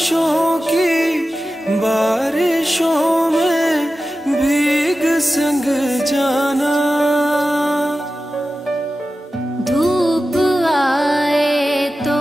बारिशों की बारिशों में भीग संग जाना। धूप आए तो,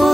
तो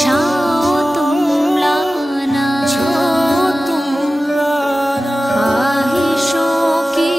छाओ तुम लाना। छाओ तुम लाना। बारिशों की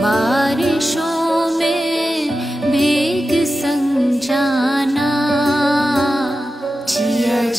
बारिशों में भीग संग जाना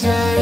time.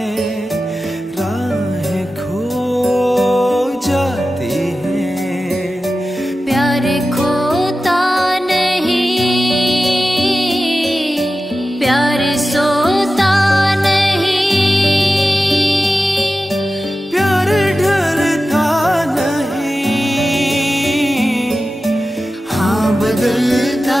बदलता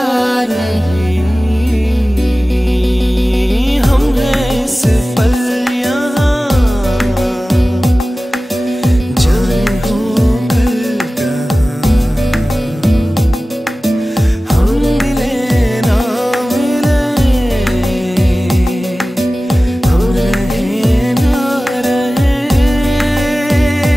नहीं।